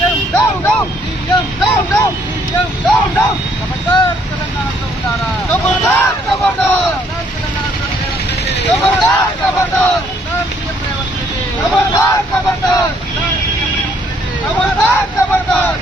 Down down down down CM down down CM down down ఖబర్దార్ తెలంగాణలో ఉన్నారా ఖబర్దార్ ఖబర్దార్ ఖబర్దార్ తెలంగాణలో రేవంత్ రెడ్డి ఖబర్దార్ ఖబర్దార్ ఖబర్దార్ సీఎం రేవంత్ రెడ్డి ఖబర్దార్ ఖబర్దార్ ఖబర్దార్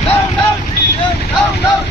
down down down down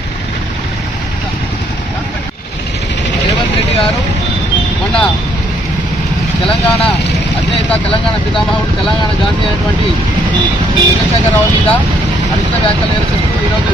Revanth Reddy garu మొన్న తెలంగాణ అధినేత తెలంగాణ పితామహుడు తెలంగాణ గాంధీ అయినటువంటి చంద్రశేఖరరావు మీద అనుచిత వ్యాఖ్యలు నిరసిస్తూ ఈరోజు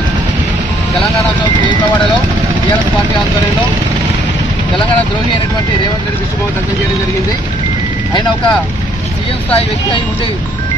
తెలంగాణ చౌక్ వేపవాడలో టీఆర్ఎస్ పార్టీ ఆధ్వర్యంలో తెలంగాణ ద్రోహి అయినటువంటి రేవంత్ రెడ్డి దిశభావం దర్శనం చేయడం జరిగింది. ఆయన ఒక సీఎం స్థాయి వ్యక్తి అయి ఉండి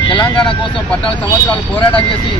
తెలంగాణ కోసం పద్నాలుగు సంవత్సరాలు పోరాటం చేసి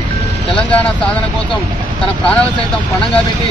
తెలంగాణ సాధన కోసం తన ప్రాణాలు సైతం పణంగా పెట్టి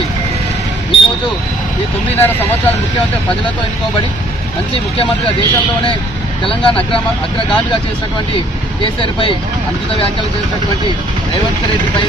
ఈరోజు ఈ తొమ్మిదిన్నర సంవత్సరాలు ముఖ్యమంత్రి ప్రజలతో ఎన్నుకోబడి మంచి ముఖ్యమంత్రిగా దేశంలోనే తెలంగాణ అగ్రమ అగ్రగామిగా చేసినటువంటి కేసీఆర్పై అంకిత వ్యాఖ్యలు చేసినటువంటి రేవంత్ రెడ్డిపై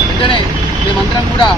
వెంటనే మేమందరం కూడా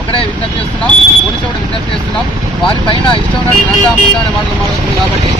ఒకటే విజ్ఞప్తి చేస్తున్నాం పోలీసు కూడా విజ్ఞప్తి చేస్తున్నాం. వారిపైన ఇష్టం ఉన్నట్టు నందా ముందా అనే మాటలు మాట్లాడుతుంది కాబట్టి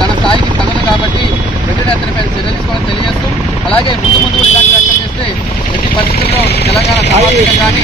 తన స్థాయికి తగదు కాబట్టి వెంటనే అతనిపై చర్య తీసుకోవాలని తెలియజేస్తూ అలాగే ముందు ముందు ఇలాంటి వ్యాఖ్యలు చేస్తే ప్రతి పరిస్థితుల్లో తెలంగాణ సామాజికంగా కానీ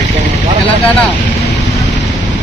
తెలంగాణ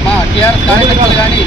మా టీఆర్ఎస్ కార్యకర్తలు కానీ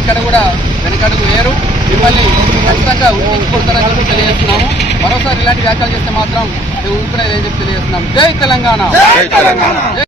ఎక్కడ కూడా వెనకడుగు వేరు మిమ్మల్ని ఖచ్చితంగా ఊరుకుంటారని తెలియజేస్తున్నాము. మరోసారి ఇలాంటి వ్యాఖ్యలు చేస్తే మాత్రం ఊరుకునేది ఏం చెప్పి తెలియజేస్తున్నాం. జై తెలంగాణ! జై తెలంగాణ!